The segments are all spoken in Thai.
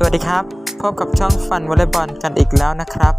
สวัสดีครับ พบกับช่องฟันวอลเลย์บอลกันอีกแล้วนะครับ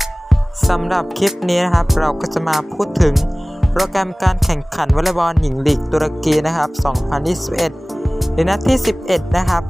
สำหรับคลิปนี้นะครับ เราก็จะมาพูดถึงโปรแกรมการแข่งขันวอลเลย์บอลหญิงลีกตุรกีนะครับ 2021 ในนัดที่ 11 นะครับ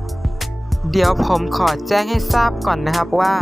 เดี๋ยวผมขอแจ้งให้ทราบก่อนนะครับว่า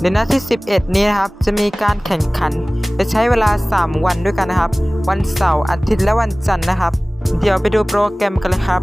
ในนัดที่ 11 นี้นะครับ จะมีการแข่งขัน จะใช้เวลา 3 วันด้วยกันนะครับ วันเสาร์อาทิตย์และวันจันทร์นะครับ เดี๋ยวไปดูโปรแกรมกันเลยครับ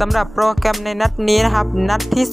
สำหรับโปรแกรมในนัดนี้นะครับ นัดที่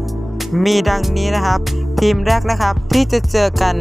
11 มีดังนี้นะครับ ทีมแรกนะครับที่จะเจอกัน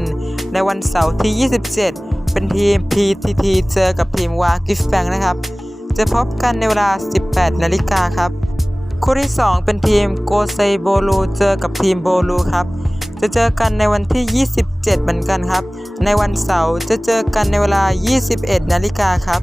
ในวันเสาร์ที่ 27 เป็นทีม PTT เจอกับทีมวากิฟแฟงนะครับ จะพบกันในเวลา 18 นาฬิกาครับ คู่ที่ 2 เป็นทีมโกเซโบลูเจอกับทีมโบลูครับ จะเจอกันในวันที่ 27 เหมือนกันครับ ในวันเสาร์จะเจอกันในเวลา 21 นาฬิกาครับ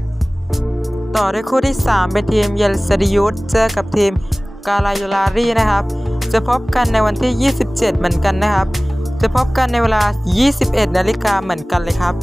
ต่อด้วยคู่ที่ 3 เป็นทีมเยลซดิยุตเจอกับทีมกาลาโยลารีนะครับ จะพบกันในวันที่ 27 เหมือนกันนะครับ จะพบกันในเวลา 21 นาฬิกาเหมือนกันเลยครับ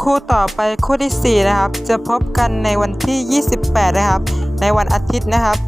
คู่ต่อไปคู่ที่ 4 นะครับ จะพบกันในวันที่ 28 นะครับ ในวันอาทิตย์นะครับ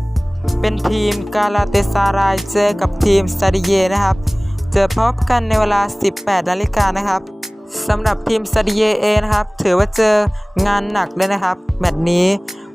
เป็นทีมกาลาเตซารายเจอกับทีมซาดิเยนะครับ จะพบกันในเวลา 18 นาฬิกานะครับ สำหรับทีมซาดิเยเอนะครับ ถือว่าเจองานหนักเลยนะครับ แมตช์นี้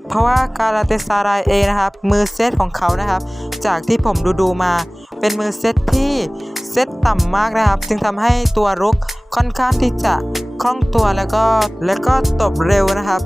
เพราะว่ากาลาเตซารายเอนะครับ มือเซตของเขานะครับ จากที่ผมดูดูมา เป็นมือเซตที่เซตต่ำมากนะครับ จึงทำให้ตัวรุกค่อนข้างที่จะคล่องตัวแล้วก็แล้วก็ตบเร็วนะครับ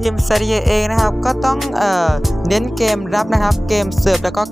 ทีมซาดิเยเอนะครับ ก็ต้องเเน้นเกมรับนะครับ เกมเสิร์ฟแล้วก็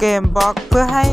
เกมบล็อกเพื่อให้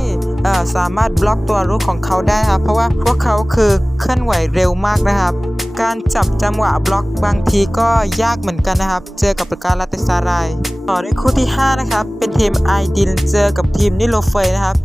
สามารถบล็อกตัวรุกของเขาได้ครับ เพราะว่าพวกเขาคือเคลื่อนไหวเร็วมากนะครับ การจับจังหวะบล็อกบางทีก็ยากเหมือนกันนะครับ เจอกับการลาเตซารายต่อด้วยคู่ที่ 5 นะครับ เป็นทีมไอดินเจอกับทีมนิโลเฟยนะครับ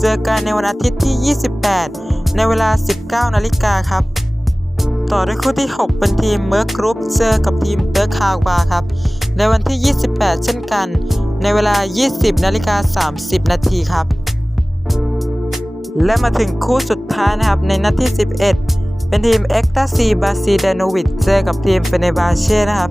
เจอกันในวันอาทิตย์ที่ 28 ในเวลา 19 นาฬิกาครับต่อด้วยคู่ที่ 6 เป็นทีมเมอร์กรุ๊ปเจอกับทีมเตอร์คาวาครับ ในวันที่ 28 เช่นกัน ในเวลา 20นาฬิกา30 นาทีครับ และมาถึงคู่สุดท้ายนะครับในนัดที่ 11 เป็นทีมเอ็กตาซีบาซีเดโนวิดเจอกับทีมเฟเนบาเช่นะครับ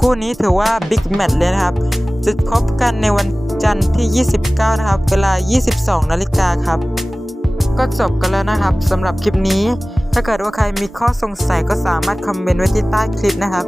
คู่นี้ถือว่าบิ๊กแมตช์เลยนะครับ จะพบกันในวันจันทร์ที่ 29 นะครับ เวลา 22 นาฬิกาครับ ก็จบกันแล้วนะครับสำหรับคลิปนี้ ถ้าเกิดว่าใครมีข้อสงสัยก็สามารถคอมเมนต์ไว้ที่ใต้คลิปนะครับ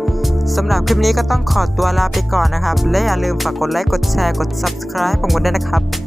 สำหรับคลิปนี้ก็ต้องขอตัวลาไปก่อนนะครับ และอย่าลืมฝากกดไลค์ กดแชร์ กด subscribe ให้ผมกันด้วยนะครับ